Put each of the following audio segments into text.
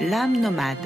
L'âme nomade,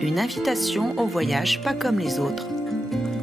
une invitation au voyage pas comme les autres.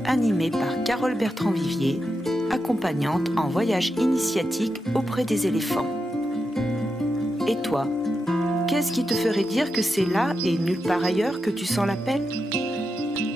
Animée par Carole Bertrand-Vivier, accompagnante en voyage initiatique auprès des éléphants. Et toi, qu'est-ce qui te ferait dire que c'est là et nulle part ailleurs que tu sens l'appel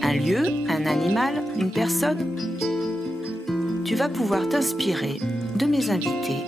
Un lieu, un animal, une personne? Tu vas pouvoir t'inspirer de mes invités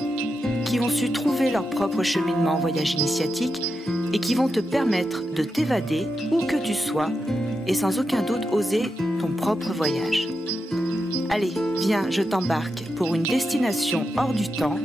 qui ont su trouver leur propre cheminement en voyage initiatique et qui vont te permettre de t'évader où que tu sois et sans aucun doute oser ton propre voyage. Allez, viens, je t'embarque pour une destination hors du temps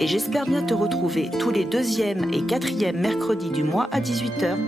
et j'espère bien te retrouver tous les deuxièmes et quatrièmes mercredis du mois à 18h.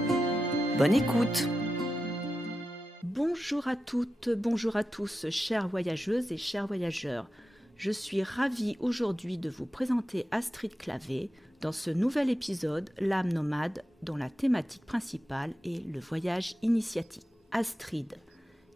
Bonne écoute Bonjour à toutes, bonjour à tous, chères voyageuses et chers voyageurs. Je suis ravie aujourd'hui de vous présenter Astrid Clavé, dans ce nouvel épisode, l'âme nomade, dont la thématique principale est le voyage initiatique. Astrid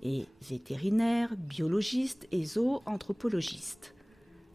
est vétérinaire, biologiste et zoanthropologiste.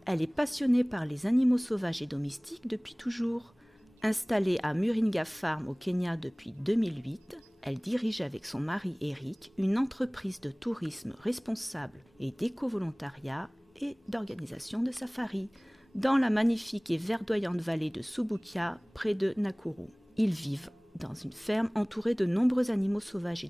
Elle est passionnée par les animaux sauvages et domestiques depuis toujours. Installée à Muringa Farm au Kenya depuis 2008, elle dirige avec son mari Eric une entreprise de tourisme responsable et d'éco-volontariat et d'organisation de safari dans la magnifique et verdoyante vallée de Subukia, près de Nakuru. Ils vivent dans une ferme entourée de nombreux animaux sauvages et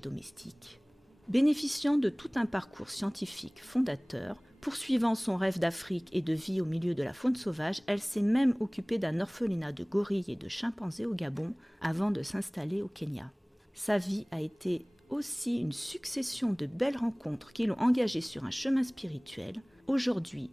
domestiques. Bénéficiant de tout un parcours scientifique fondateur, poursuivant son rêve d'Afrique et de vie au milieu de la faune sauvage, elle s'est même occupée d'un orphelinat de gorilles et de chimpanzés au Gabon avant de s'installer au Kenya. Sa vie a été aussi une succession de belles rencontres qui l'ont engagée sur un chemin spirituel. Aujourd'hui,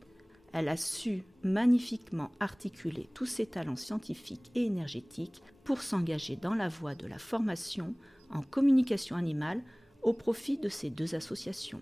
elle a su magnifiquement articuler tous ses talents scientifiques et énergétiques pour s'engager dans la voie de la formation en communication animale au profit de ces deux associations.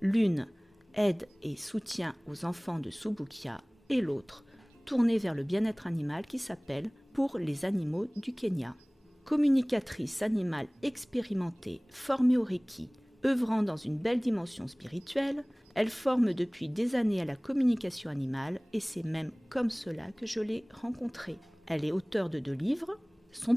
L'une aide et soutient aux enfants de Subukia et l'autre tournée vers le bien-être animal qui s'appelle Pour les animaux du Kenya. Communicatrice animale expérimentée, formée au Reiki, œuvrant dans une belle dimension spirituelle, elle forme depuis des années à la communication animale et c'est même comme cela que je l'ai rencontrée. Elle est auteure de deux livres. Son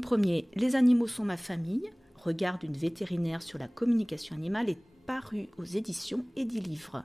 premier, Les animaux sont ma famille, regard d'une vétérinaire sur la communication animale, est paru aux éditions Livres.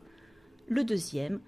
Le deuxième,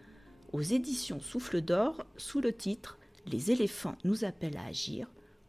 aux éditions Souffle d'Or, sous le titre Les éléphants nous appellent à agir,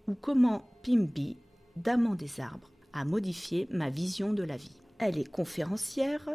ou comment Pimbi, d'amant des arbres, a modifié ma vision de la vie. Elle est conférencière,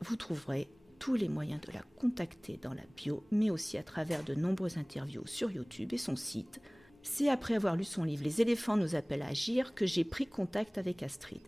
vous trouverez tous les moyens de la contacter dans la bio, mais aussi à travers de nombreuses interviews sur YouTube et son site. C'est après avoir lu son livre Les éléphants nous appellent à agir que j'ai pris contact avec Astrid.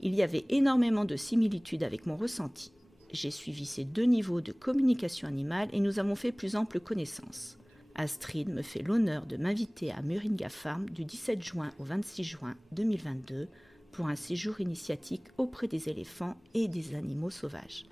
Il y avait énormément de similitudes avec mon ressenti. J'ai suivi ces deux niveaux de communication animale et nous avons fait plus ample connaissance. Astrid me fait l'honneur de m'inviter à Muringa Farm du 17 juin au 26 juin 2022 pour un séjour initiatique auprès des éléphants et des animaux sauvages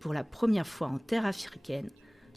pour la première fois en terre africaine,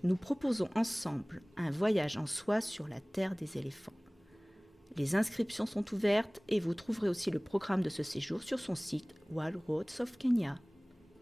nous proposons ensemble un voyage en soi sur la terre des éléphants. Les inscriptions sont ouvertes et vous trouverez aussi le programme de ce séjour sur son site Wild Roads of Kenya.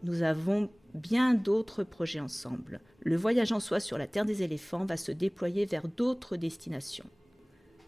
Nous avons bien d'autres projets ensemble. Le voyage en soi sur la terre des éléphants va se déployer vers d'autres destinations.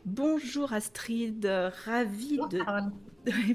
Bonjour Astrid, ravie de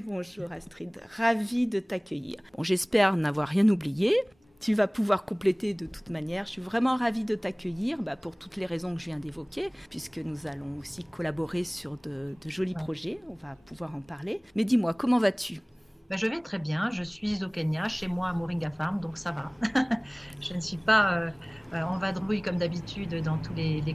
Bonjour Astrid, ravie de t'accueillir. Bon, j'espère n'avoir rien oublié tu vas pouvoir compléter de toute manière. Je suis vraiment ravie de t'accueillir bah, pour toutes les raisons que je viens d'évoquer, puisque nous allons aussi collaborer sur de, jolis projets. On va pouvoir en parler. Mais dis-moi, comment vas-tu? Bah, je vais très bien. Je suis au Kenya, chez moi à Moringa Farm, donc ça va. je ne suis pas euh, euh, en vadrouille comme d'habitude dans tous les,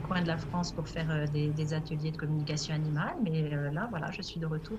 coins de la France pour faire euh, des, ateliers de communication animale, mais là, voilà, je suis de retour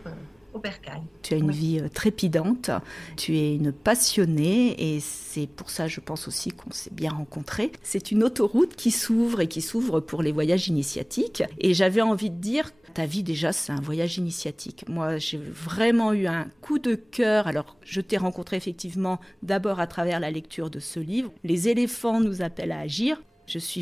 au Bercail. Tu as une vie trépidante, tu es une passionnée et c'est pour ça, je pense aussi qu'on s'est bien rencontrés. C'est une autoroute qui s'ouvre et qui s'ouvre pour les voyages initiatiques. Et j'avais envie de dire ta vie déjà, c'est un voyage initiatique. Moi, j'ai vraiment eu un coup de cœur. Alors, je t'ai rencontré effectivement d'abord à travers la lecture de ce livre. Les éléphants nous appellent à agir. Je suis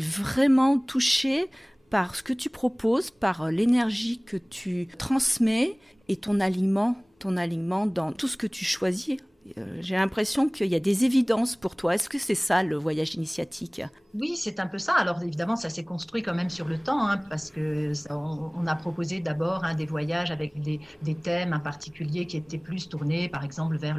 vraiment touchée par ce que tu proposes, par l'énergie que tu transmets et ton alignement, ton alignement dans tout ce que tu choisis. Euh, j'ai l'impression qu'il y a des évidences pour toi. Est-ce que c'est ça le voyage initiatique? Oui, c'est un peu ça. Alors évidemment, ça s'est construit quand même sur le temps, hein, parce que on, a proposé d'abord hein, des voyages avec des, thèmes en particulier qui étaient plus tournés, par exemple, vers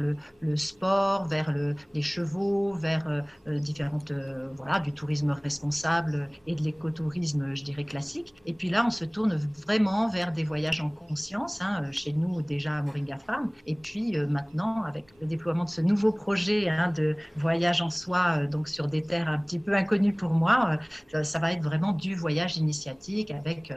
le, sport, vers les chevaux, vers euh, euh, différentes, euh, voilà, du tourisme responsable et de l'écotourisme, je dirais classique. Et puis là, on se tourne vraiment vers des voyages en conscience, hein, chez nous déjà à Moringa Farm, et puis maintenant avec le déploiement de ce nouveau projet de voyage en soi, donc sur des terres un petit peu inconnues pour moi, euh, ça va être vraiment du voyage initiatique avec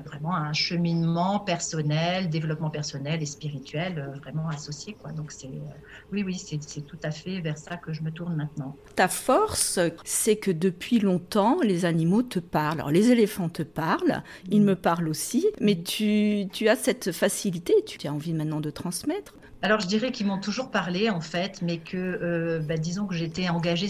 vraiment un cheminement personnel, développement personnel et spirituel euh, vraiment associé. Donc c'est, euh, oui, oui, c'est, tout à fait vers ça que je me tourne maintenant. Ta force, c'est que depuis longtemps, les animaux te parlent. Alors les éléphants te parlent, ils me parlent aussi, mais tu, tu as cette facilité, tu as envie maintenant de transmettre. Alors, je dirais qu'ils m'ont toujours parlé, en fait, mais que, euh, bah, disons que j'étais engagée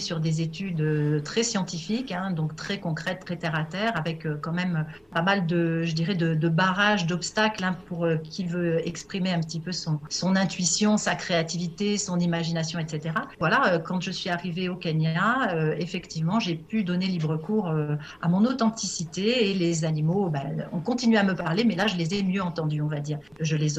sur des études euh, très scientifiques, hein, donc très concrètes, très terre à terre, avec euh, quand même pas mal de, je dirais, de, barrages, d'obstacles hein, pour qui veut exprimer un petit peu son, son intuition, sa créativité, son imagination, etc. Voilà, quand je suis arrivée au Kenya, effectivement, j'ai pu donner libre cours à mon authenticité et les animaux, bah, ont continué à me parler, mais là, je les ai mieux entendus, on va dire. Je les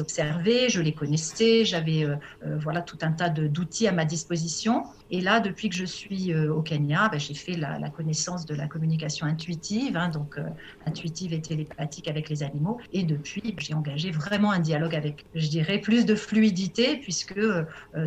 observais, je les connaissais, j'avais euh, euh, voilà, tout un tas d'outils à ma disposition. Et là, depuis que je suis euh, au Kenya, ben, j'ai fait la, connaissance de la communication intuitive, hein, donc intuitive et télépathique avec les animaux. Et depuis, j'ai engagé vraiment un dialogue avec, je dirais, plus de fluidité, puisque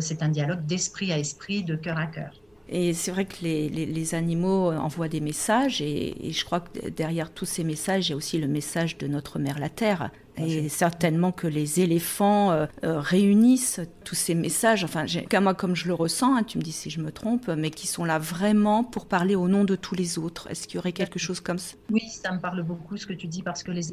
c'est un dialogue d'esprit à esprit, de cœur à cœur. Et c'est vrai que les, animaux envoient des messages et, et, je crois que derrière tous ces messages, il y a aussi le message de notre mère la Terre. Et certainement que les éléphants euh, euh, réunissent tous ces messages, enfin, moi comme je le ressens, hein, tu me dis si je me trompe, mais qui sont là vraiment pour parler au nom de tous les autres. Est-ce qu'il y aurait quelque chose comme ça? Oui, ça me parle beaucoup ce que tu dis parce que les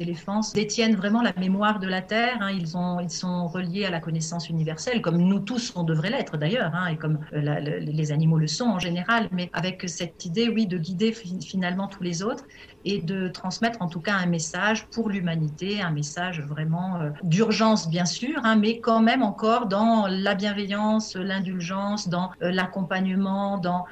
éléphants détiennent vraiment la mémoire de la Terre. Hein. ils, ont, ils sont reliés à la connaissance universelle, comme nous tous on devrait l'être d'ailleurs, hein, et comme euh, les animaux le sont en général, mais avec cette idée, oui, de guider finalement tous les autres et de transmettre en tout cas un message pour l'humanité, un message vraiment euh, d'urgence bien sûr, hein, mais quand même encore dans la bienveillance, l'indulgence, dans euh, l'accompagnement, dans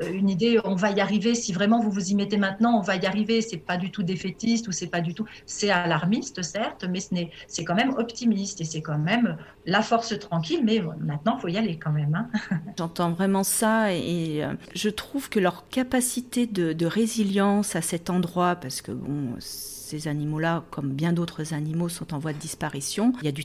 euh, une idée on va y arriver si vraiment vous vous y mettez maintenant, on va y arriver. C'est pas du tout défaitiste ou c'est pas du tout, c'est alarmiste certes, mais ce n'est, c'est quand même optimiste et c'est quand même la force tranquille. Mais maintenant faut y aller quand même. Hein. J'entends vraiment ça et je trouve que leur capacité de, de résilience à cet endroit parce que bon, ces animaux-là, comme bien d'autres animaux, sont en voie de disparition. Il y a du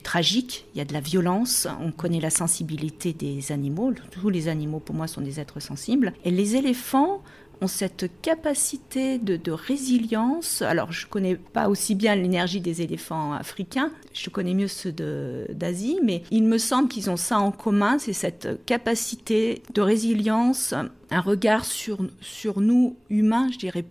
tragique, il y a de la violence, on connaît la sensibilité des animaux, tous les animaux pour moi sont des êtres sensibles. Et les éléphants, ont cette capacité de, résilience. Alors, je ne connais pas aussi bien l'énergie des éléphants africains, je connais mieux ceux d'Asie, mais il me semble qu'ils ont ça en commun, c'est cette capacité de résilience, un regard sur, sur nous, humains, je dirais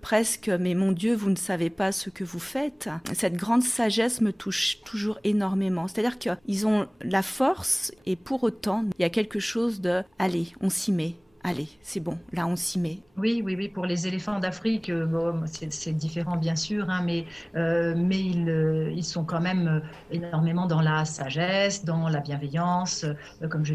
presque, mais mon Dieu, vous ne savez pas ce que vous faites. Cette grande sagesse me touche toujours énormément. C'est-à-dire qu'ils ont la force et pour autant, il y a quelque chose de, allez, on s'y met allez, c'est bon, là on s'y met. Oui, oui, oui, pour les éléphants d'Afrique, euh, c'est différent bien sûr, hein, mais, euh, mais ils, euh, ils, sont quand même énormément dans la sagesse, dans la bienveillance, comme je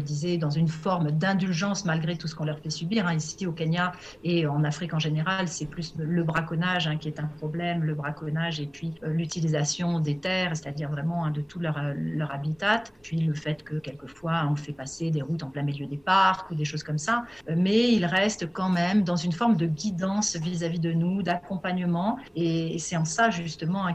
disais, dans une forme d'indulgence malgré tout ce qu'on leur fait subir. Hein, ici au Kenya et en Afrique en général, c'est plus le braconnage hein, qui est un problème, le braconnage et puis l'utilisation des terres, c'est-à-dire vraiment de tout leur, leur habitat, puis le fait que quelquefois on fait passer des routes en plein milieu des parcs ou des choses comme ça mais il reste quand même dans une forme de guidance vis-à-vis de nous, d'accompagnement. Et, c'est en ça justement hein,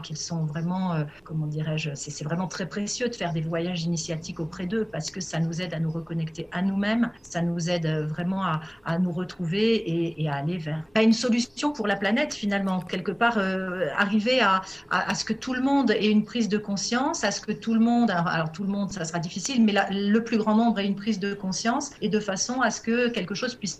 qu'ils sont vraiment, euh, comment dirais-je, c'est vraiment très précieux de faire des voyages initiatiques auprès d'eux parce que ça nous aide à nous reconnecter à nous-mêmes, ça nous aide vraiment à, nous retrouver et, à aller vers une solution pour la planète finalement. Quelque part, euh, arriver à, à, ce que tout le monde ait une prise de conscience, à ce que tout le monde, alors, tout le monde, ça sera difficile, mais le plus grand nombre ait une prise de conscience et de façon à ce que quelque chose puisse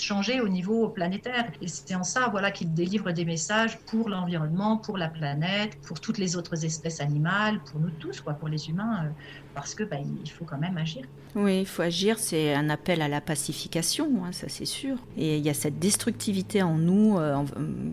changer au niveau planétaire. Et c'est en ça voilà, qu'il délivre des messages pour l'environnement, pour la planète, pour toutes les autres espèces animales, pour nous tous, quoi, pour les humains, euh, parce que bah, il faut quand même agir. Oui, il faut agir, c'est un appel à la pacification, hein, ça c'est sûr. Et il y a cette destructivité en nous euh,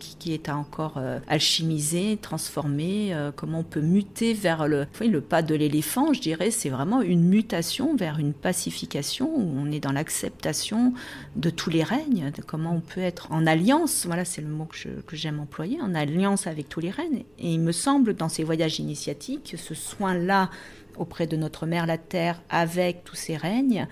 qui, est encore euh, alchimisée, transformée, comment on peut muter vers le, le pas de l'éléphant, je dirais, c'est vraiment une mutation vers une pacification où on est dans l'acceptation de tous les règnes, de comment on peut être en alliance, voilà c'est le mot que j'aime employer, en alliance avec tous les règnes. Et il me semble dans ces voyages initiatiques, ce soin-là auprès de notre mère la Terre avec tous ces règnes,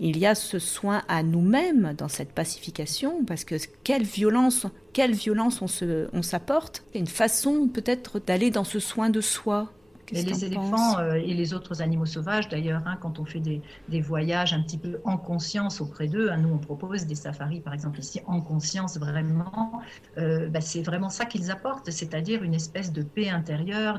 il y a ce soin à nous-mêmes dans cette pacification, parce que quelle violence, quelle violence on s'apporte, une façon peut-être d'aller dans ce soin de soi, et les éléphants euh, et les autres animaux sauvages, d'ailleurs, hein, quand on fait des, voyages un petit peu en conscience auprès d'eux, hein, nous on propose des safaris par exemple ici en conscience vraiment, euh, bah, c'est vraiment ça qu'ils apportent, c'est-à-dire une espèce de paix intérieure,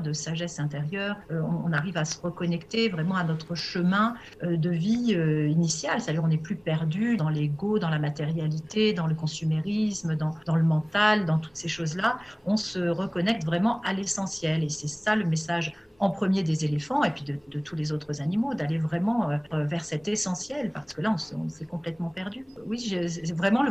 de sagesse intérieure. Euh, on, arrive à se reconnecter vraiment à notre chemin de vie initial, c'est-à-dire on n'est plus perdu dans l'ego, dans la matérialité, dans le consumérisme, dans, dans le mental, dans toutes ces choses-là. On se reconnecte vraiment à l'essentiel et c'est ça le message en premier des éléphants et puis de, tous les autres animaux, d'aller vraiment euh, vers cet essentiel, parce que là, on, s'est complètement perdu. Oui, vraiment, le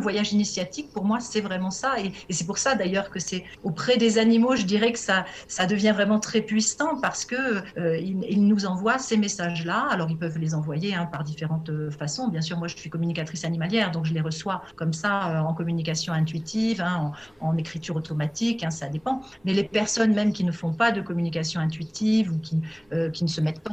voyage initiatique, pour moi, c'est vraiment ça. Et, c'est pour ça, d'ailleurs, que c'est auprès des animaux, je dirais que ça, ça devient vraiment très puissant, parce que euh, ils, nous envoient ces messages-là. Alors, ils peuvent les envoyer hein, par différentes euh, façons. Bien sûr, moi, je suis communicatrice animalière, donc je les reçois comme ça, en communication intuitive, hein, en, écriture automatique, hein, ça dépend. Mais les personnes même qui ne font pas de communication intuitive, ou qui, euh, qui ne se mettent pas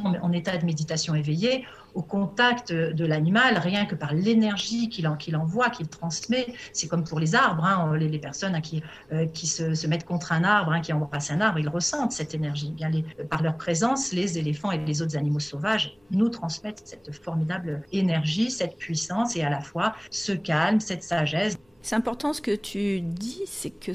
en, état de méditation éveillée, au contact de l'animal, rien que par l'énergie qu'il qu'il envoie, qu'il transmet. C'est comme pour les arbres, hein, les, personnes hein, qui, euh, qui se, mettent contre un arbre, hein, qui embrassent un arbre, ils ressentent cette énergie. Bien, les, par leur présence, les éléphants et les autres animaux sauvages nous transmettent cette formidable énergie, cette puissance et à la fois ce calme, cette sagesse. C'est important ce que tu dis, c'est que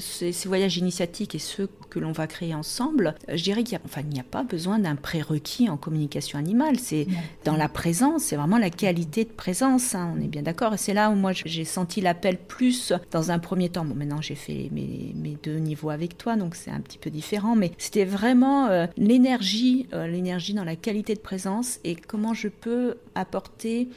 ces, voyages initiatiques et ceux que l'on va créer ensemble, euh, je dirais qu'il n'y a, a, pas besoin d'un prérequis en communication animale. C'est dans la présence, c'est vraiment la qualité de présence. Hein, on est bien d'accord. Et c'est là où moi j'ai senti l'appel plus dans un premier temps. Bon, maintenant j'ai fait mes, deux niveaux avec toi, donc c'est un petit peu différent. Mais c'était vraiment euh, l'énergie, euh, l'énergie dans la qualité de présence et comment je peux apporter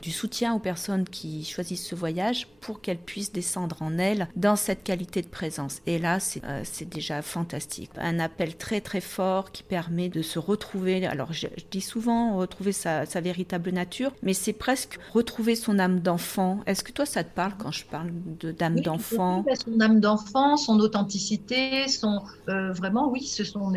du soutien aux personnes qui choisissent ce voyage pour qu'elles puissent descendre en elles dans cette qualité de présence. Et là, euh, c'est déjà fantastique. Un appel très très fort qui permet de se retrouver. Alors, je, dis souvent retrouver sa, véritable nature, mais c'est presque retrouver son âme d'enfant. Est-ce que toi, ça te parle quand je parle d'âme d'enfant? Son âme d'enfant, son authenticité, son euh, vraiment, oui, ce sont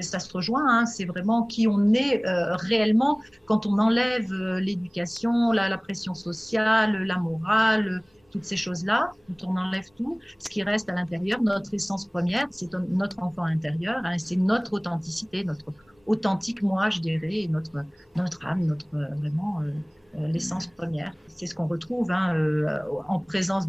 ça se rejoint. Hein. c'est vraiment qui on est euh, réellement quand on enlève l'éducation, la, la pression sociale, la morale toutes ces choses-là, on enlève tout, ce qui reste à l'intérieur, notre essence première, c'est notre enfant intérieur, hein, c'est notre authenticité, notre authentique moi, je dirais, notre, notre âme, notre vraiment euh, euh, l'essence première. C'est ce qu'on retrouve hein, euh, en présence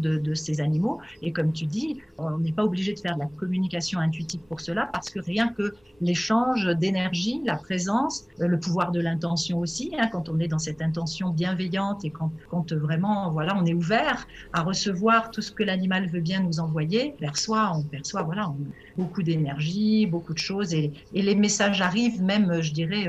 de, ces animaux. Et comme tu dis, on n'est pas obligé de faire de la communication intuitive pour cela, parce que rien que l'échange d'énergie, la présence, euh, le pouvoir de l'intention aussi, hein, quand on est dans cette intention bienveillante et quand, vraiment voilà, on est ouvert à recevoir tout ce que l'animal veut bien nous envoyer soi, on perçoit voilà, beaucoup d'énergie, beaucoup de choses. Et, et, les messages arrivent même, je dirais,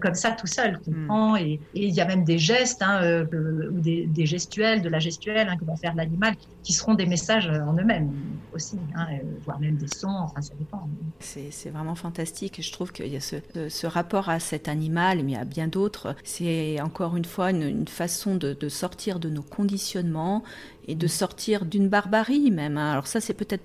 comme ça tout seul, comprend. Hmm. Et il y a même des gestes Hein, euh, ou des, gestuels, de la gestuelle hein, que va faire l'animal, qui seront des messages en eux-mêmes aussi, hein, euh, voire même des sons, enfin ça dépend. C'est vraiment fantastique. Je trouve qu'il y a ce, rapport à cet animal, mais à bien d'autres. C'est encore une fois une, façon de, de, sortir de nos conditionnements et de sortir d'une barbarie même. Alors ça, c'est peut-être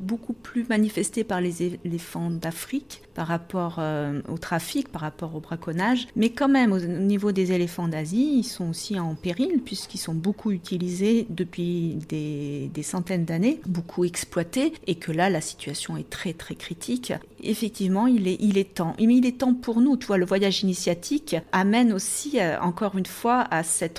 beaucoup plus manifesté par les éléphants d'Afrique par rapport euh, au trafic, par rapport au braconnage. Mais quand même, au, niveau des éléphants d'Asie, ils sont aussi en péril puisqu'ils sont beaucoup utilisés depuis des, centaines d'années, beaucoup exploités, et que là, la situation est très très critique. Effectivement, il est, il est temps. Mais il est temps pour nous. Tu le voyage initiatique amène aussi, euh, encore une fois, à cette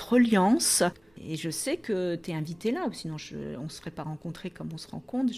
reliance et je sais que tu es invité là, sinon on ne serait pas rencontrés comme on se rencontre.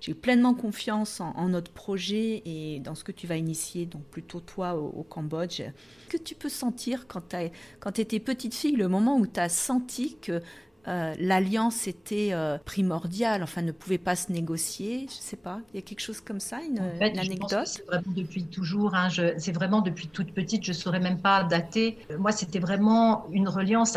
J'ai pleinement confiance en, notre projet et dans ce que tu vas initier, donc plutôt toi au, Cambodge. Que tu peux sentir quand tu étais petite fille, le moment où tu as senti que euh, l'alliance était euh, primordiale, enfin ne pouvait pas se négocier, je sais pas, il y a quelque chose comme ça, une, anecdote? C'est vraiment depuis toujours, hein, c'est vraiment depuis toute petite, je saurais même pas dater. Moi, c'était vraiment une reliance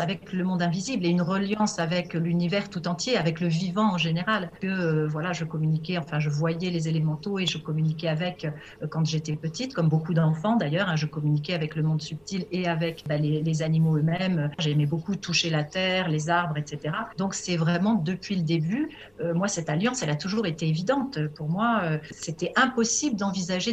avec le monde invisible et une reliance avec l'univers tout entier, avec le vivant en général. Que euh, voilà, je communiquais, enfin, je voyais les élémentaux et je communiquais avec quand j'étais petite, comme beaucoup d'enfants d'ailleurs. Hein, je communiquais avec le monde subtil et avec bah, les, les animaux eux-mêmes. J'aimais beaucoup toucher la terre, les arbres, etc. Donc c'est vraiment depuis le début, euh, moi cette alliance, elle a toujours été évidente. Pour moi, euh, c'était impossible d'envisager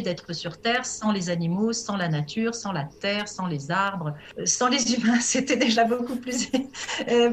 d'être sur Terre sans les animaux, sans la nature, sans la terre, sans les arbres, sans les humains. C'était déjà beaucoup plus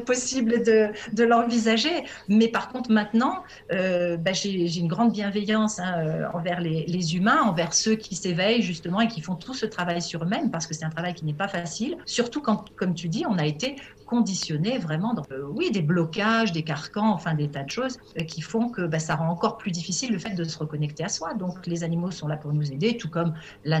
possible de, l'envisager. Mais par contre maintenant, ben, j'ai une grande bienveillance hein, envers les, les humains, envers ceux qui s'éveillent justement et qui font tout ce travail sur eux-mêmes parce que c'est un travail qui n'est pas facile, surtout quand, comme tu dis, on a été conditionné vraiment dans euh, oui, des blocages, des carcans, enfin des tas de choses euh, qui font que bah, ça rend encore plus difficile le fait de se reconnecter à soi. Donc les animaux sont là pour nous aider, tout comme la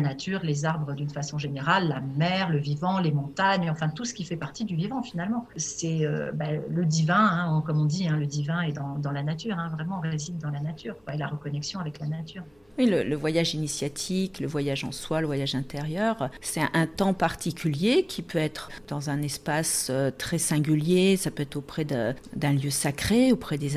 nature, les arbres d'une façon générale, la mer, le vivant, les montagnes, enfin tout ce qui fait partie du vivant finalement. C'est euh, bah, le divin, hein, comme on dit, hein, le divin est dans, dans la nature, hein, vraiment réside dans la nature, et la reconnexion avec la nature. Oui, le, voyage initiatique, le voyage en soi, le voyage intérieur, c'est un, temps particulier qui peut être dans un espace euh, très singulier, ça peut être auprès d'un lieu sacré, auprès des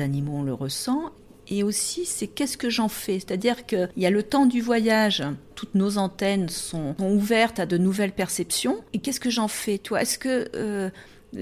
animaux, on le ressent. Et aussi, c'est qu'est-ce que j'en fais? C'est-à-dire qu'il y a le temps du voyage, toutes nos antennes sont, ouvertes à de nouvelles perceptions. Et qu'est-ce que j'en fais Toi, est-ce que euh,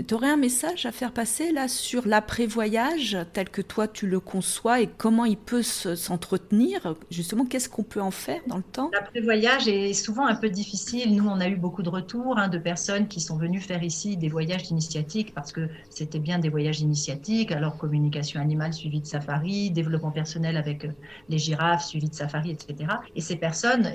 tu aurais un message à faire passer là sur l'après-voyage tel que toi tu le conçois et comment il peut s'entretenir? Justement, qu'est-ce qu'on peut en faire dans le temps? L'après-voyage est souvent un peu difficile. Nous, on a eu beaucoup de retours hein, de personnes qui sont venues faire ici des voyages initiatiques parce que c'était bien des voyages initiatiques. Alors, communication animale suivie de safari, développement personnel avec euh, les girafes suivi de safari, etc. Et ces personnes,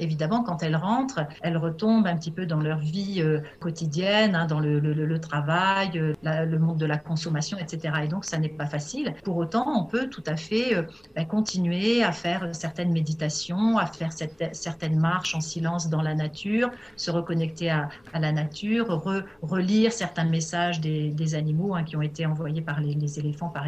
évidemment, quand elles rentrent, elles retombent un petit peu dans leur vie euh, quotidienne, hein, dans le, le travail euh, le monde de la consommation, etc. Et donc, ça n'est pas facile. Pour autant, on peut tout à fait euh, ben, continuer à faire certaines méditations, à faire certaines marches en silence dans la nature, se reconnecter à, la nature, relire certains messages des, animaux hein, qui ont été envoyés par les, éléphants, par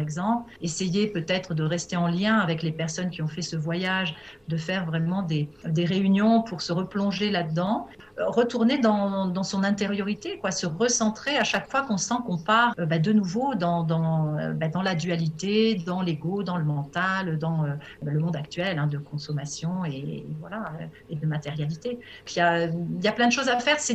exemple. Essayer peut-être de rester en lien avec les personnes qui ont fait ce voyage, de faire vraiment des, réunions pour se replonger là-dedans retourner dans, son intériorité, quoi, se recentrer à chaque fois qu'on qu'on part euh, bah, de nouveau euh, bah, dans, la dualité, dans l'ego, dans le mental, dans euh, bah, le monde actuel hein, de consommation et, voilà, et de matérialité. il, y a, plein de choses à faire. C'est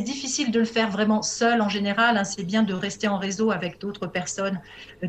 difficile de le faire vraiment seul en général. Hein. C'est bien de rester en réseau avec d'autres personnes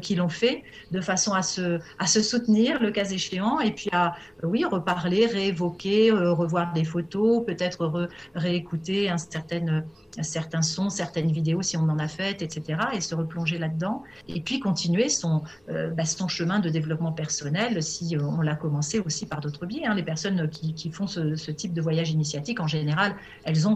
qui l'ont fait, de façon à se, à se soutenir le cas échéant et puis à oui, reparler, réévoquer, revoir des photos, peut-être réécouter un certain certains sons, certaines vidéos si on en a fait, etc. et se replonger là-dedans. Et puis continuer son, euh, bah, son chemin de développement personnel si euh, on l'a commencé aussi par d'autres biais. Hein. Les personnes qui, qui font ce, ce, type de voyage initiatique, en général, elles ont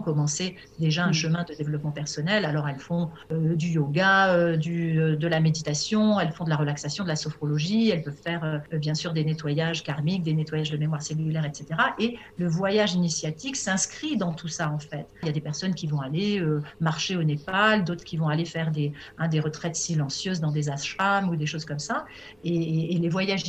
commencé déjà un mm. chemin de développement personnel. Alors elles font euh, du yoga, du, de la méditation, elles font de la relaxation, de la sophrologie, elles peuvent faire bien sûr des nettoyages karmiques, des nettoyages de mémoire cellulaire, etc. Et le voyage initiatique s'inscrit dans tout ça en fait. Il y a des personnes qui vont aller euh, marcher au Népal, d'autres qui vont aller faire des, des retraites silencieuses dans des ashrams ou des choses comme ça. Et, les voyages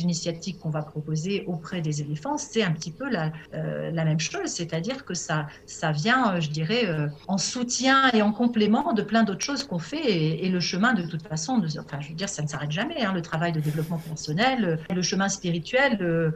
initiatiques qu'on va proposer auprès des éléphants, c'est un petit peu la, euh, même chose, c'est-à-dire que ça, ça vient, euh, je dirais, en soutien et en complément de plein d'autres choses qu'on fait. Et, le chemin, de toute façon, enfin, je veux dire, ça ne s'arrête jamais. Hein, le travail de développement personnel, le chemin spirituel,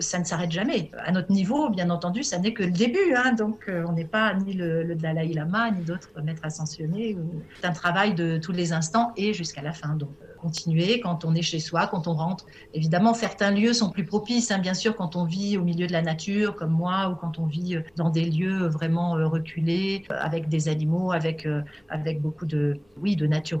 ça ne s'arrête jamais. À notre niveau, bien entendu, ça n'est que le début. Hein, donc, on n'est pas ni le, le Dalai Lama, ni d'autres maîtres ascensionnés. C'est un travail de tous les instants et jusqu'à la fin. Donc, continuer quand on est chez soi, quand on rentre. Évidemment, certains lieux sont plus propices, hein, bien sûr, quand on vit au milieu de la nature, comme moi, ou quand on vit euh, dans des lieux vraiment euh, reculés, euh, avec des animaux, avec, avec beaucoup de, oui, de nature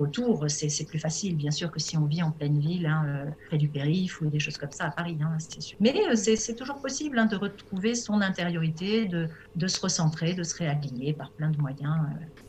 autour. C'est plus facile, bien sûr, que si on vit en pleine ville, hein, près du périph' ou des choses comme ça à Paris, hein, sûr. Mais c'est toujours possible de retrouver son intériorité, de, de se recentrer, de se réaligner par plein de moyens.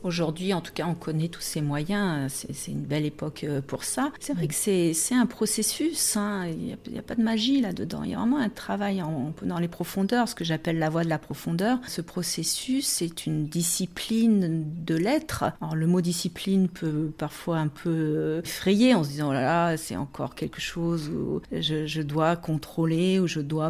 Aujourd'hui, en tout cas, on connaît tous ces moyens. C'est une belle époque pour ça. C'est vrai que c'est un processus, hein. il n'y a, pas de magie là-dedans, il y a vraiment un travail en, dans les profondeurs, ce que j'appelle la voie de la profondeur. Ce processus, c'est une discipline de l'être. Alors le mot discipline peut parfois un peu effrayer en se disant, oh là là, c'est encore quelque chose où je, dois contrôler, ou je dois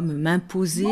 m'imposer.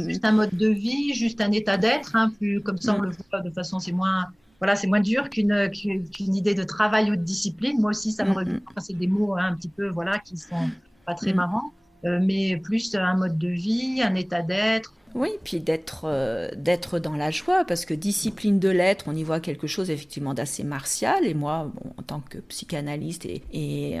Juste un mode de vie, juste un état d'être, hein, plus comme ça on mm. le voit de façon, c'est moins voilà, c'est moins dur qu'une qu'une idée de travail ou de discipline. Moi aussi, ça me revient. c'est des mots hein, un petit peu, voilà, qui sont pas très mm. marrants, euh, mais plus un mode de vie, un état d'être, Oui, puis d'être euh, d'être dans la joie, parce que discipline de l'être, on y voit quelque chose effectivement d'assez martial. Et moi, en tant que psychanalyste et,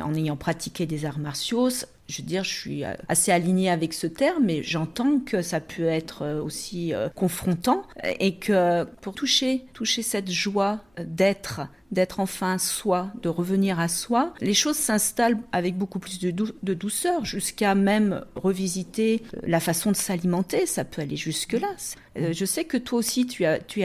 en ayant pratiqué des arts martiaux, je veux dire, je suis assez alignée avec ce terme, mais j'entends que ça peut être euh, aussi euh, confrontant et que pour toucher, toucher cette joie d'être, d'être enfin soi, de revenir à soi, les choses s'installent avec beaucoup plus de, douceur, jusqu'à même revisiter la façon de s'alimenter. Ça peut aller jusque-là. Euh, je sais que toi aussi, tu, as, tu es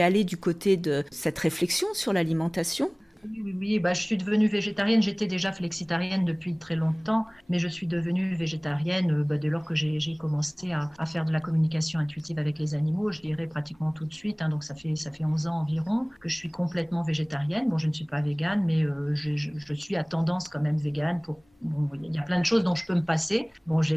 allé du côté de cette réflexion sur l'alimentation. Oui, oui, Bah, je suis devenue végétarienne. J'étais déjà flexitarienne depuis très longtemps, mais je suis devenue végétarienne euh, bah, dès lors que j'ai commencé à, faire de la communication intuitive avec les animaux, je dirais pratiquement tout de suite. Hein. donc ça fait, ça fait 11 ans environ que je suis complètement végétarienne. Bon, je ne suis pas végane, mais euh, je, je, suis à tendance quand même végane pour il y a plein de choses dont je peux me passer. Bon, j'ai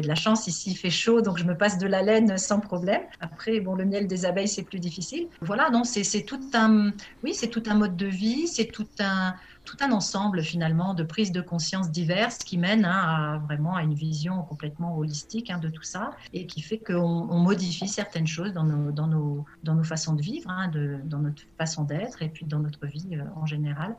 de la chance ici, il fait chaud, donc je me passe de la laine sans problème. Après, bon, le miel des abeilles, c'est plus difficile. Voilà, donc c'est tout un, oui, tout un mode de vie, c'est tout un, tout un ensemble finalement de prises de conscience diverses qui mènent hein, à vraiment à une vision complètement holistique hein, de tout ça et qui fait qu'on modifie certaines choses dans nos, dans nos, dans nos façons de vivre, hein, de, dans notre façon d'être et puis dans notre vie euh, en général.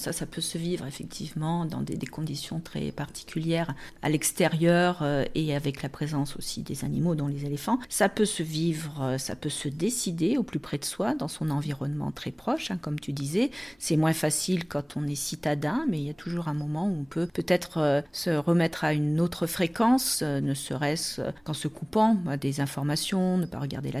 Ça, ça peut se vivre effectivement dans des, conditions très particulières à l'extérieur euh, et avec la présence aussi des animaux, dont les éléphants. Ça peut se vivre, euh, ça peut se décider au plus près de soi, dans son environnement très proche, hein, comme tu disais. C'est moins facile quand on est citadin, mais il y a toujours un moment où on peut peut-être euh, se remettre à une autre fréquence, ne serait-ce qu'en se coupant bah, des informations, ne pas regarder la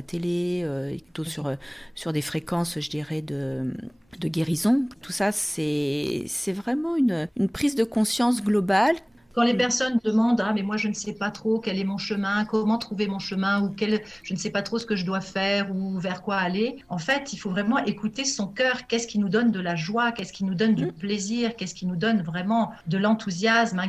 télé, plutôt sur, sur des fréquences, je dirais, de de guérison. Tout ça, c'est vraiment une, une prise de conscience globale quand les personnes demandent, ah, mais moi je ne sais pas trop quel est mon chemin, comment trouver mon chemin, ou quel, je ne sais pas trop ce que je dois faire, ou vers quoi aller, en fait, il faut vraiment écouter son cœur. Qu'est-ce qui nous donne de la joie, qu'est-ce qui nous donne du mm. plaisir, qu'est-ce qui nous donne vraiment de l'enthousiasme, hein,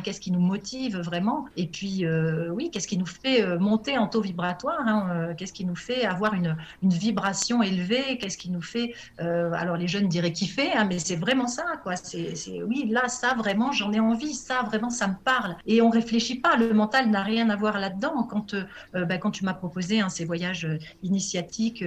qu'est-ce qui nous motive vraiment? Et puis, euh, oui, qu'est-ce qui nous fait euh, monter en taux vibratoire, hein, euh, qu'est-ce qui nous fait avoir une, une vibration élevée, qu'est-ce qui nous fait, alors les jeunes diraient kiffer, hein, mais c'est vraiment ça, quoi. C'est, oui, là, ça vraiment, j'en ai envie, ça vraiment, ça me parle et on réfléchit pas. Le mental n'a rien à voir là-dedans. Quand, euh, euh, bah, quand tu m'as proposé hein, ces voyages euh, initiatiques,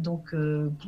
donc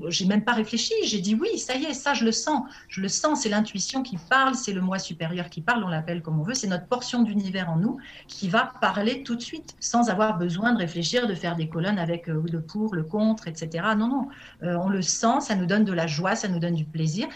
j'ai même pas réfléchi. J'ai dit oui, ça y est, ça je le sens. Je le sens. C'est l'intuition qui parle, c'est le moi supérieur qui parle. On l'appelle comme on veut. C'est notre portion d'univers en nous qui va parler tout de suite, sans avoir besoin de réfléchir, de faire des colonnes avec le pour, le contre, etc. Non, non. on le sent. Ça nous donne de la joie, ça nous donne du plaisir.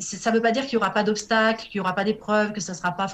Ça ne veut pas dire qu'il n'y aura pas d'obstacles, qu'il n'y aura pas d'épreuves, que ça sera pas.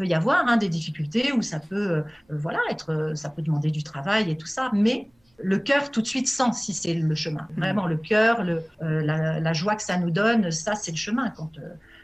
Il peut y avoir hein, des difficultés où ça peut, euh, voilà, être, euh, ça peut demander du travail et tout ça, mais le cœur tout de suite sent si c'est le chemin. Mmh. Vraiment, le cœur, le, euh, la, la, joie que ça nous donne, ça, c'est le chemin. Quand,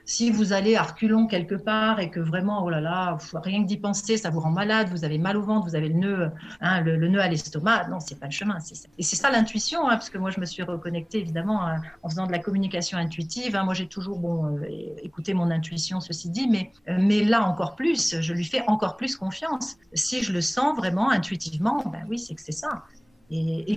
si vous allez à reculons quelque part et que vraiment, oh là là, rien que d'y penser, ça vous rend malade, vous avez mal au ventre, vous avez le nœud, hein, le, nœud à l'estomac, non, c'est pas le chemin. Et c'est ça l'intuition, hein, parce que moi, je me suis reconnectée évidemment hein, en faisant de la communication intuitive. moi, j'ai toujours bon, euh, écouté mon intuition, ceci dit, mais, euh, mais là encore plus, je lui fais encore plus confiance. Si je le sens vraiment intuitivement, ben oui, c'est que c'est ça. Et, et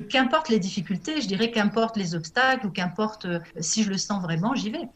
qu'importe les difficultés, je dirais qu'importe les obstacles ou qu'importe euh, si je le sens vraiment, j'y vais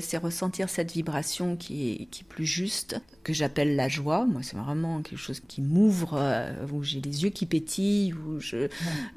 c'est ressentir cette vibration qui est, qui est plus juste, que j'appelle la joie. Moi, c'est vraiment quelque chose qui m'ouvre, euh, où j'ai les yeux qui pétillent, où je,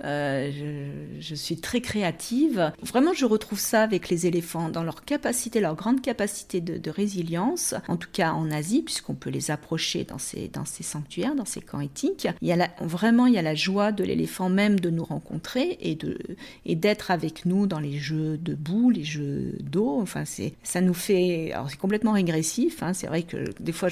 euh, je, je, suis très créative. Vraiment, je retrouve ça avec les éléphants dans leur capacité, leur grande capacité de, de résilience, en tout cas en Asie, puisqu'on peut les approcher dans ces, dans ces sanctuaires, dans ces camps éthiques. Il y a vraiment, il y a la joie de l'éléphant même de nous rencontrer et de et d'être avec nous dans les jeux de boue, les jeux d'eau. Enfin, c'est ça nous fait, alors c'est complètement régressif. Hein, c'est vrai que des fois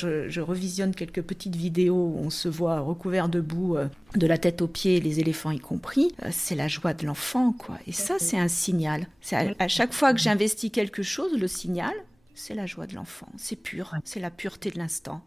je, revisionne quelques petites vidéos où on se voit recouvert de boue, euh, de la tête aux pieds, les éléphants y compris. Euh, c'est la joie de l'enfant, quoi. Et ça, c'est un signal. C'est à, chaque fois que j'investis quelque chose, le signal, c'est la joie de l'enfant. C'est pur, c'est la pureté de l'instant.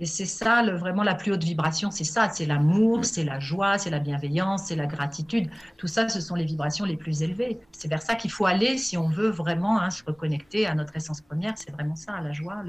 Et c'est ça, vraiment la plus haute vibration, c'est ça, c'est l'amour, c'est la joie, c'est la bienveillance, c'est la gratitude. Tout ça, ce sont les vibrations les plus élevées. C'est vers ça qu'il faut aller si on veut vraiment hein, se reconnecter à notre essence première. C'est vraiment ça, la joie,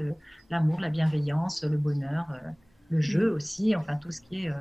l'amour, la bienveillance, le bonheur, euh, le jeu aussi, enfin tout ce qui est euh,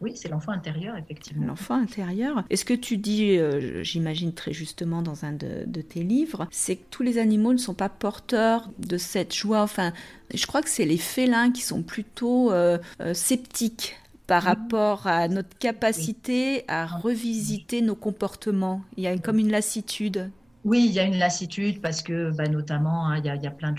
oui, c'est l'enfant intérieur, effectivement. L'enfant intérieur. Et ce que tu dis, euh, j'imagine très justement dans un de, tes livres, c'est que tous les animaux ne sont pas porteurs de cette joie. Enfin, je crois que c'est les félins qui sont plutôt euh, euh, sceptiques par rapport à notre capacité à revisiter nos comportements. Il y a comme une lassitude. Oui, il y a une lassitude parce que, bah, notamment, hein, il, y a, plein de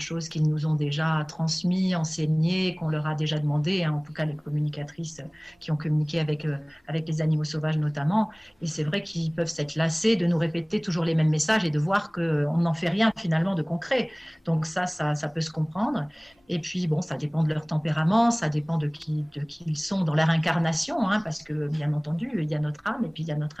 choses qu'ils nous ont déjà transmis, enseignées, qu'on leur a déjà demandé, hein, en tout cas les communicatrices qui ont communiqué avec, euh, avec les animaux sauvages notamment. Et c'est vrai qu'ils peuvent s'être lassés de nous répéter toujours les mêmes messages et de voir qu'on n'en fait rien finalement de concret. Donc ça, ça, ça peut se comprendre. Et puis, bon, ça dépend de leur tempérament, ça dépend de qui, ils sont dans leur incarnation, hein, parce que, bien entendu, il y a notre âme et puis il y a notre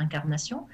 incarnation.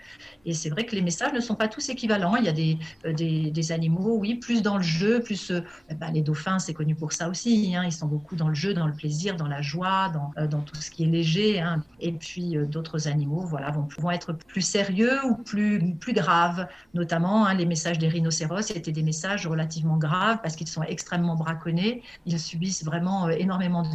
Et c'est vrai que les messages ne sont pas tous équivalents. Il y a des, euh, animaux, oui, plus dans le jeu, plus... Euh, bah, les dauphins, c'est connu pour ça aussi. Hein, ils sont beaucoup dans le jeu, dans le plaisir, dans la joie, dans, euh, tout ce qui est léger. Hein. Et puis, d'autres animaux, voilà, vont, être plus sérieux ou plus, plus graves. Notamment, les messages des rhinocéros étaient des messages relativement graves parce qu'ils sont extrêmement braconnés ils subissent vraiment euh, énormément de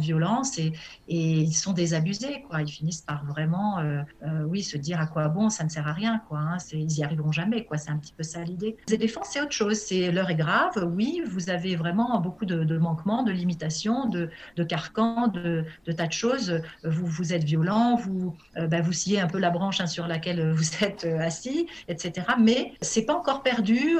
violence et, ils sont désabusés. Quoi. Ils finissent par vraiment, euh, euh, oui, se dire à quoi bon, ça ne sert à rien. Quoi, hein. ils n'y arriveront jamais. Quoi. C'est un petit peu ça l'idée. Les éléphants, c'est autre chose. C'est l'heure est grave. Oui, vous avez vraiment beaucoup de, manquements, de limitations, de, de carcans, de, tas de choses. Vous, vous êtes violent, vous, bah, vous sciez un peu la branche hein, sur laquelle vous êtes assis, etc. Mais c'est pas encore perdu.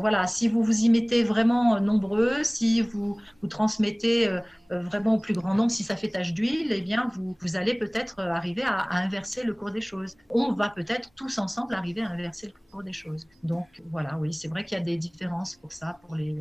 Voilà, si vous vous y mettez vraiment nombreux, si vous, vous transmettez euh, euh, vraiment au plus grand nombre, si ça fait tache d'huile, eh bien, vous, vous allez peut-être euh, arriver à, inverser le cours des choses. On va peut-être tous ensemble arriver à inverser le cours des choses. Donc, voilà, oui, c'est vrai qu'il y a des différences pour ça, pour les,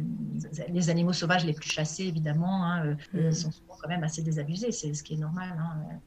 les animaux sauvages les plus chassés, évidemment, hein, mm. sont souvent quand même assez désabusés, c'est ce qui est normal. Hein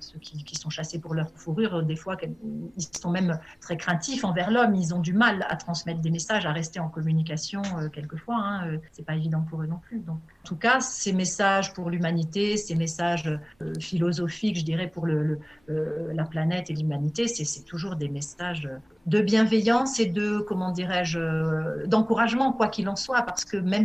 ceux qui, sont chassés pour leur fourrure, des fois, ils sont même très craintifs envers l'homme. Ils ont du mal à transmettre des messages, à rester en communication euh, quelquefois. Hein, euh, c'est pas évident pour eux non plus. Donc, tout cas, ces messages pour l'humanité, ces messages euh, philosophiques, je dirais, pour le, la planète et l'humanité, c'est toujours des messages de bienveillance et de, comment dirais-je, euh, d'encouragement, quoi qu'il en soit, parce que même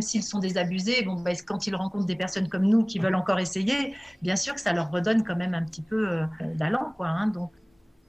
s'ils sont désabusés, bon, bah, quand ils rencontrent des personnes comme nous qui veulent encore essayer, bien sûr que ça leur redonne quand même un petit peu euh, d'allant, quoi. Hein. donc,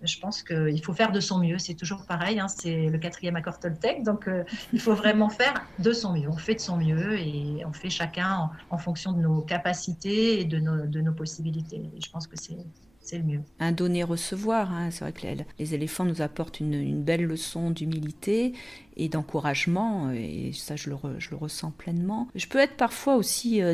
je pense qu'il faut faire de son mieux. C'est toujours pareil, hein, c'est le quatrième accord Toltec. Donc, euh, il faut vraiment faire de son mieux. On fait de son mieux et on fait chacun en, fonction de nos capacités et de nos, possibilités. Je pense que c'est c'est le mieux. Un donner-recevoir, hein. c'est vrai que les, éléphants nous apportent une, belle leçon d'humilité et d'encouragement, et ça je le, je le, ressens pleinement. Je peux être parfois aussi euh,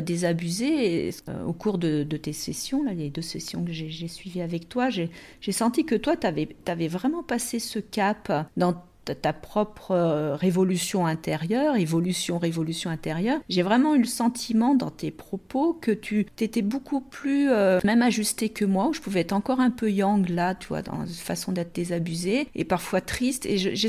désabusée euh, au cours de, tes sessions, là, les deux sessions que j'ai suivies avec toi, j'ai senti que toi, tu avais, avais, vraiment passé ce cap dans ta propre euh, révolution intérieure, évolution, révolution intérieure, j'ai vraiment eu le sentiment dans tes propos que tu étais beaucoup plus euh, même ajusté que moi, où je pouvais être encore un peu yang là, tu vois, dans la façon d'être désabusé et parfois triste. Et j'ai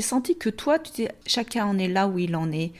senti que toi, tu chacun en est là où il en est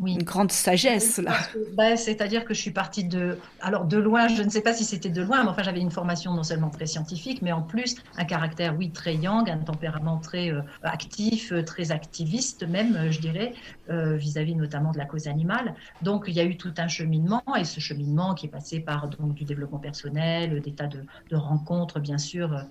une grande sagesse là. Bah, c'est-à-dire que je suis partie de, alors de loin, je ne sais pas si c'était de loin, mais enfin j'avais une formation non seulement très scientifique, mais en plus un caractère, oui, très yang, un tempérament très euh, actif, euh, très activiste même, euh, je dirais, vis-à-vis notamment de la cause animale. Donc il y a eu tout un cheminement, et ce cheminement qui est passé par donc du développement personnel, des tas de, rencontres, bien sûr,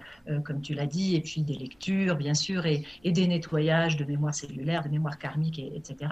comme tu l'as dit, et puis des lectures, bien sûr, et, des nettoyages de mémoire cellulaire, de mémoire karmique, etc.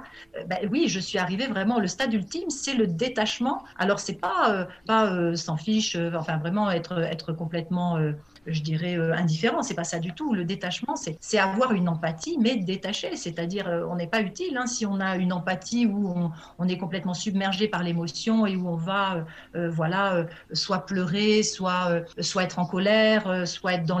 Bah, oui, je suis arrivée vraiment, le stade ultime, c'est le détachement. Alors, c'est pas, euh, pas euh, s'en fiche, euh, enfin, vraiment être, être complètement je dirais, indifférent. C'est pas ça du tout. Le détachement, c'est avoir une empathie, mais détachée. C'est-à-dire, on n'est pas utile hein, si on a une empathie où on, on est complètement submergé par l'émotion et où on va, voilà, soit pleurer, soit, soit être en colère, soit être dans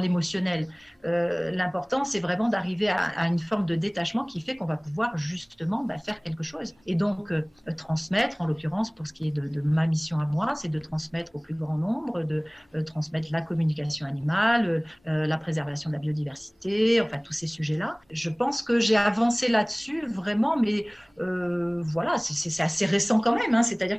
l'émotionnel. Euh, l'important, c'est vraiment d'arriver à, une forme de détachement qui fait qu'on va pouvoir justement bah, faire quelque chose. Et donc, euh, transmettre, en l'occurrence, pour ce qui est de, ma mission à moi, c'est de transmettre au plus grand nombre, de euh, transmettre la communication animale, la préservation de la biodiversité, enfin, tous ces sujets-là. Je pense que j'ai avancé là-dessus vraiment, mais voilà, c'est assez récent quand même. Hein. C'est-à-dire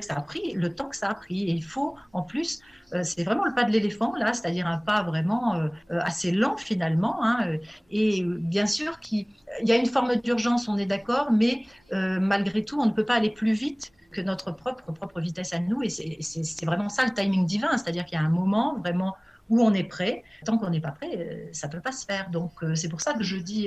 que ça a pris le temps que ça a pris. Et il faut, en plus, c'est vraiment le pas de l'éléphant, là, c'est-à-dire un pas vraiment euh, euh, assez lent finalement. Hein, et bien sûr, qu'il y a une forme d'urgence, on est d'accord, mais malgré tout, on ne peut pas aller plus vite que notre propre, propre vitesse à nous. Et c'est vraiment ça le timing divin, c'est-à-dire qu'il y a un moment vraiment où on est prêt. Tant qu'on n'est pas prêt, euh, ça ne peut pas se faire. Donc euh, c'est pour ça que je dis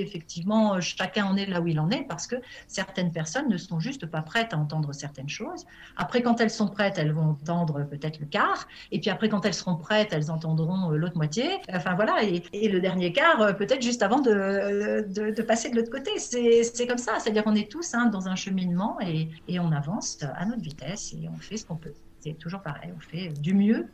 effectivement, chacun en est là où il en est, parce que certaines personnes ne sont juste pas prêtes à entendre certaines choses. Après, quand elles sont prêtes, elles vont entendre peut-être le quart. Et puis après, quand elles seront prêtes, elles entendront l'autre moitié. Enfin voilà, et, le dernier quart, peut-être juste avant de, de, passer de l'autre côté. C'est comme ça, c'est-à-dire qu'on est tous hein, dans un cheminement et, et on avance à notre vitesse et on fait ce qu'on peut. C'est toujours pareil, on fait du mieux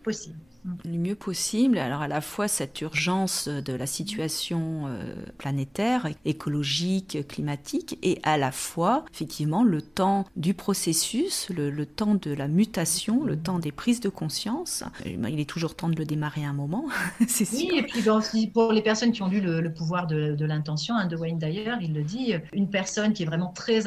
possible le mieux possible. Alors à la fois cette urgence de la situation euh, planétaire, écologique, climatique, et à la fois effectivement le temps du processus, le, temps de la mutation, le temps des prises de conscience. Euh, il est toujours temps de le démarrer à un moment, c'est sûr. Oui, et puis pour les personnes qui ont lu le, pouvoir de, l'intention, hein, de Wayne Dyer, il le dit, une personne qui est vraiment très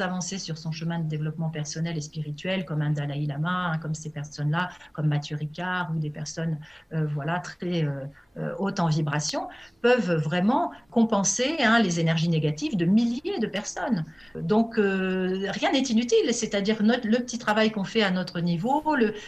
avancée sur son chemin de développement personnel et spirituel, comme un Dalai Lama, hein, comme ces personnes-là, comme Mathieu Ricard ou des personnes euh, voilà, très euh, euh, haute en vibration, peuvent vraiment compenser hein, les énergies négatives de milliers de personnes. Donc rien n'est inutile, c'est-à-dire le petit travail qu'on fait à notre niveau,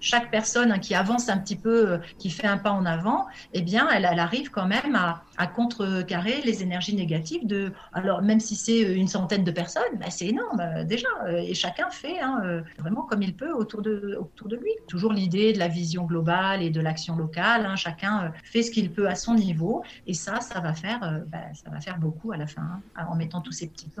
chaque personne hein, qui avance un petit peu, qui fait un pas en avant, eh bien, elle, arrive quand même à, contrecarrer les énergies négatives de, alors même si c'est une centaine de personnes, bah, c'est énorme déjà, et chacun fait hein, vraiment comme il peut autour de, autour de lui. Toujours l'idée de la vision globale et de l'action locale Hein, chacun euh, fait ce qu'il peut à son niveau, et ça, ça va faire, euh, bah, ça va faire beaucoup à la fin, hein, en mettant tous ces petits peu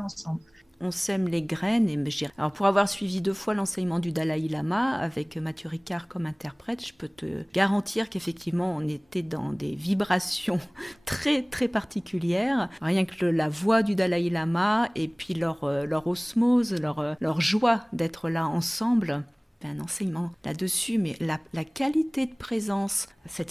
ensemble on sème les graines. Et alors pour avoir suivi deux fois l'enseignement du Dalai Lama avec Mathieu Ricard comme interprète, je peux te garantir qu'effectivement on était dans des vibrations très très particulières. Rien que la voix du Dalai Lama et puis leur, euh, leur osmose, leur, leur joie d'être là ensemble un enseignement là-dessus, mais la, qualité de présence, cette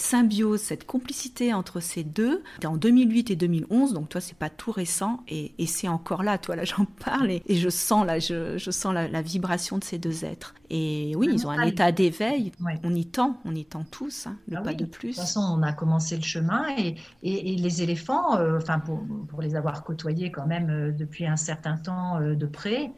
symbiose, cette complicité entre ces deux, en 2008 et 2011, donc toi c'est pas tout récent, et, c'est encore là, toi là j'en parle, et, je sens là, je, sens la, vibration de ces deux êtres. Et oui, ils ont un état d'éveil, on y tend, on y tend tous, hein, le ah pas de plus. De toute façon, on a commencé le chemin, et, et les éléphants, euh, enfin pour, pour, les avoir côtoyés quand même euh, depuis un certain temps euh, de près,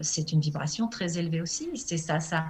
c'est une vibration très élevée aussi. C'est ça, ça,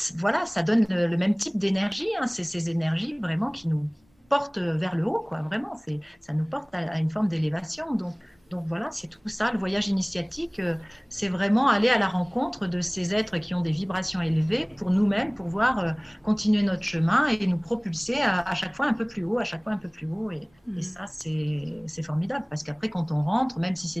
voilà, ça donne le, même type d'énergie. Hein. C'est ces énergies vraiment qui nous portent vers le haut, quoi. Vraiment, c'est ça nous porte à, à une forme d'élévation. Donc donc voilà, c'est tout ça. Le voyage initiatique, euh, c'est vraiment aller à la rencontre de ces êtres qui ont des vibrations élevées pour nous-mêmes, pour pouvoir euh, continuer notre chemin et nous propulser à, chaque fois un peu plus haut, à chaque fois un peu plus haut. Et, mm. ça, c'est formidable parce qu'après, quand on rentre, même si c'est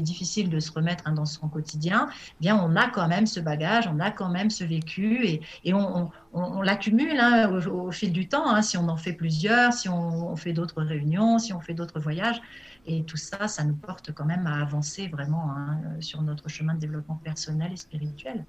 difficile de se remettre hein, dans son quotidien, eh bien, on a quand même ce bagage, on a quand même ce vécu et, on, l'accumule hein, au, fil du temps. Hein, si on en fait plusieurs, si on fait d'autres réunions, si on fait d'autres voyages. Et tout ça, ça nous porte quand même à avancer vraiment hein, sur notre chemin de développement personnel et spirituel.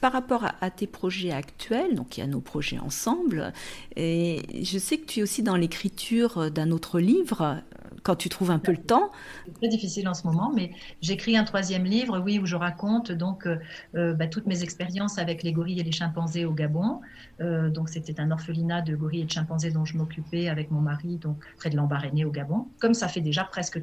Par rapport à, tes projets actuels, donc il y a nos projets ensemble, et je sais que tu es aussi dans l'écriture d'un autre livre, quand tu trouves un peu le temps. C'est très difficile en ce moment, mais j'écris un troisième livre, oui, où je raconte donc euh, euh, bah, toutes mes expériences avec les gorilles et les chimpanzés au Gabon. Euh, donc c'était un orphelinat de gorilles et de chimpanzés dont je m'occupais avec mon mari, donc près de l'Embarréné au Gabon. Comme ça fait déjà presque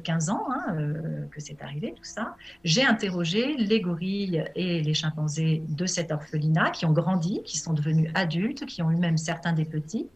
15 ans hein, que c'est arrivé tout ça, j'ai interrogé les gorilles et les chimpanzés de cet orphelinat qui ont grandi, qui sont devenus adultes, qui ont eu même certains des petits.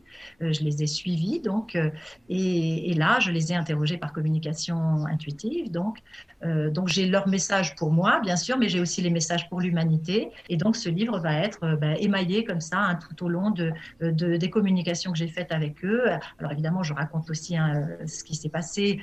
Euh, je les ai suivis, donc, euh, et, là, je les ai interrogés par communication intuitive. Donc, euh, donc j'ai leur message pour moi, bien sûr, mais j'ai aussi les messages pour l'humanité. Et donc, ce livre va être bah, émaillé comme ça hein, tout au long de, des communications que j'ai faites avec eux. Alors, évidemment, je raconte aussi hein, ce qui s'est passé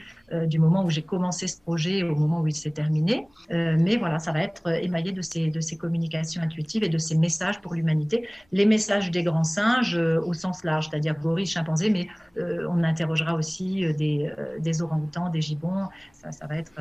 du moment où j'ai commencé ce projet au moment où il s'est terminé. mais voilà, ça va être émaillé de ces, de ces communications intuitives et de ces messages pour l'humanité. Les messages des grands singes au sens large, c'est-à-dire gorilles, chimpanzés, mais euh, on interrogera aussi euh, des, euh, des orang-outans, des gibbons. Ça, ça va être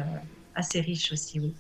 assez riche aussi, oui.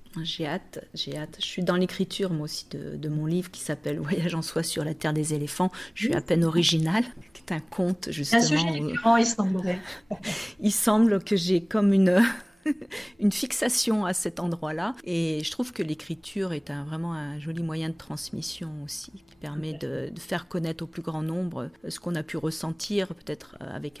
J'ai hâte, j'ai hâte. Je suis dans l'écriture, moi aussi, de, mon livre qui s'appelle Voyage en soi sur la terre des éléphants. Je suis à peine originale, c'est un conte, justement. Un sujet différent, il semblerait. il semble que j'ai comme une, une fixation à cet endroit-là. Et je trouve que l'écriture est un, vraiment un joli moyen de transmission aussi, qui permet de, faire connaître au plus grand nombre ce qu'on a pu ressentir, peut-être euh, avec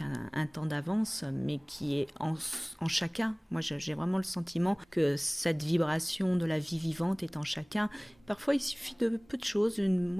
un, temps d'avance, mais qui est en, en chacun. Moi, j'ai vraiment le sentiment que cette vibration de la vie vivante est en chacun Parfois, il suffit de peu de choses, une,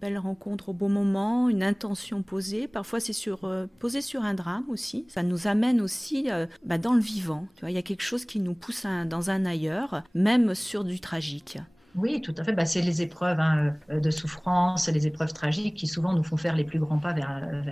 belle rencontre au bon moment, une intention posée. Parfois, c'est sur euh, posé sur un drame aussi. Ça nous amène aussi euh, bah, dans le vivant. Tu vois, il y a quelque chose qui nous pousse dans un ailleurs, même sur du tragique. Oui, tout à fait. Bah, c'est les épreuves hein, euh, de souffrance, les épreuves tragiques qui souvent nous font faire les plus grands pas vers, euh,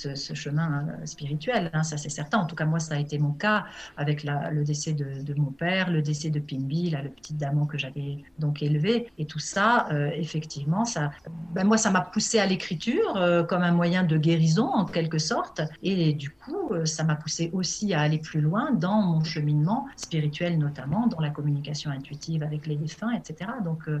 euh, ce, chemin spirituel. Hein, ça, c'est certain. En tout cas, moi, ça a été mon cas avec le décès de, mon père, le décès de Pimbi, là, le petit daman que j'avais donc élevé. Et tout ça, effectivement, ça, ben, moi, ça m'a poussé à l'écriture comme un moyen de guérison, en quelque sorte. Et du coup, ça m'a poussé aussi à aller plus loin dans mon cheminement spirituel, notamment dans la communication intuitive avec les défunts, etc. Donc euh,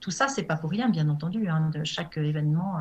tout ça, c'est pas pour rien, bien entendu. Hein, de chaque événement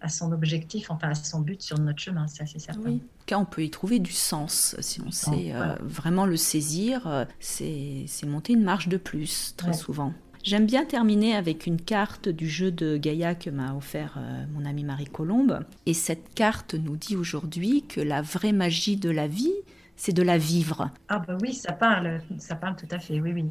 a, son objectif, enfin a son but sur notre chemin, c'est assez certain. Oui. Car on peut y trouver du sens si on sait euh, vraiment le saisir. Euh, c'est monter une marche de plus très souvent. J'aime bien terminer avec une carte du jeu de Gaïa que m'a offert mon amie Marie Colombe. Et cette carte nous dit aujourd'hui que la vraie magie de la vie, c'est de la vivre. Ah bah oui, ça parle, ça parle tout à fait, oui, oui.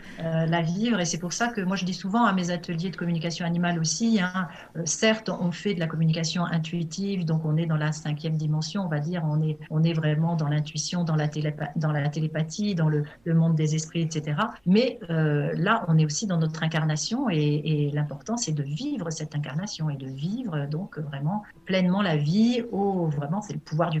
Euh, la vivre, et c'est pour ça que moi je dis souvent à mes ateliers de communication animale aussi, hein, euh, certes on fait de la communication intuitive, donc on est dans la cinquième dimension, on va dire, on est, on est vraiment dans l'intuition, dans, la dans la télépathie, dans le, monde des esprits, etc. Mais euh, là, on est aussi dans notre incarnation, et, l'important c'est de vivre cette incarnation, et de vivre donc vraiment pleinement la vie, au, vraiment c'est le pouvoir du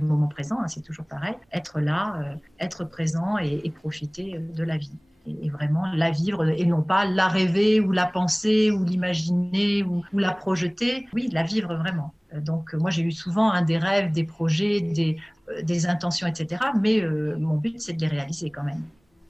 moment présent, hein, c'est toujours pareil, être là euh, être présent et, profiter de la vie. Et, vraiment la vivre et non pas la rêver ou la penser ou l'imaginer ou, la projeter. Oui, la vivre vraiment. Euh, donc moi j'ai eu souvent un des rêves, des projets, des, euh, des intentions, etc. Mais mon but c'est de les réaliser quand même.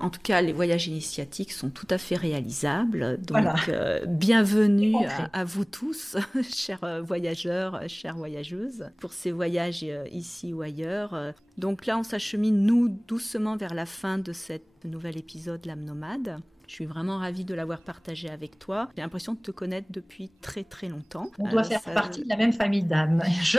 En tout cas, les voyages initiatiques sont tout à fait réalisables. Donc, euh, bienvenue à, vous tous, chers euh, voyageurs, euh, chères voyageuses, pour ces voyages ici ou ailleurs. Donc là, on s'achemine, nous, doucement vers la fin de cet nouvel épisode L'âme nomade. Je suis vraiment ravie de l'avoir partagé avec toi. J'ai l'impression de te connaître depuis très très longtemps. On doit faire partie de la même famille d'âmes, je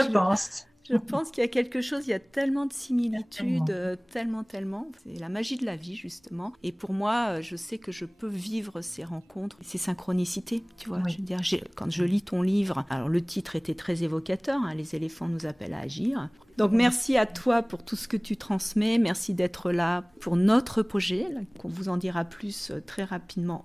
pense. Je pense qu'il y a quelque chose, il y a tellement de similitudes, euh, tellement, tellement. C'est la magie de la vie, justement. Et pour moi, euh, je sais que je peux vivre ces rencontres, ces synchronicités, tu vois. Je veux dire, quand je lis ton livre, alors le titre était très évocateur, hein, Les éléphants nous appellent à agir. Donc merci à toi pour tout ce que tu transmets, merci d'être là pour notre projet, qu'on vous en dira plus euh, très rapidement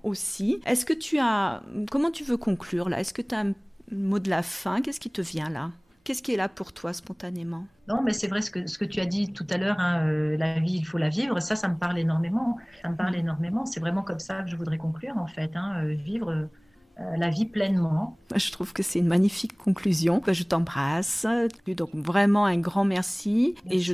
aussi. Est-ce que tu as, comment tu veux conclure là? Est-ce que tu as un mot de la fin? Qu'est-ce qui te vient là? Qu'est-ce qui est là pour toi spontanément? Non, mais c'est vrai ce que, ce que tu as dit tout à l'heure, hein, euh, la vie, il faut la vivre. Ça, ça me parle énormément. Ça me parle mm. énormément. C'est vraiment comme ça que je voudrais conclure, en fait. Hein, euh, vivre euh, la vie pleinement. Je trouve que c'est une magnifique conclusion. Je t'embrasse. Donc vraiment un grand merci. et je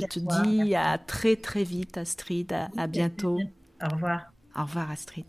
te dis à très très vite, Astrid. à bientôt. Au revoir. Au revoir, Astrid.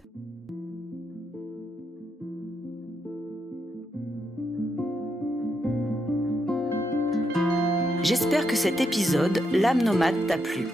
J'espère que cet épisode, L'âme nomade, t'a plu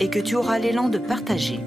et que tu auras l'élan de partager.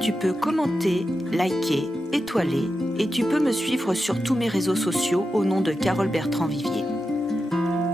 Tu peux commenter, liker, étoiler et tu peux me suivre sur tous mes réseaux sociaux au nom de Carole Bertrand Vivier.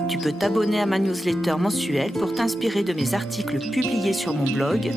Tu peux t'abonner à ma newsletter mensuelle pour t'inspirer de mes articles publiés sur mon blog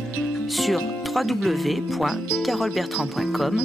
sur www.carolebertrand.com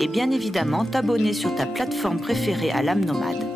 et bien évidemment t'abonner sur ta plateforme préférée à l'âme nomade.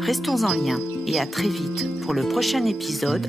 Restons en lien et à très vite pour le prochain épisode,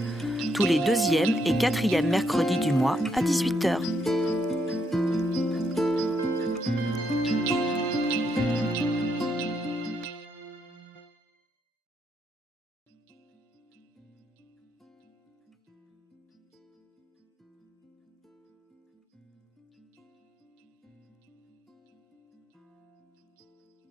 tous les deuxième et quatrième mercredis du mois à 18h.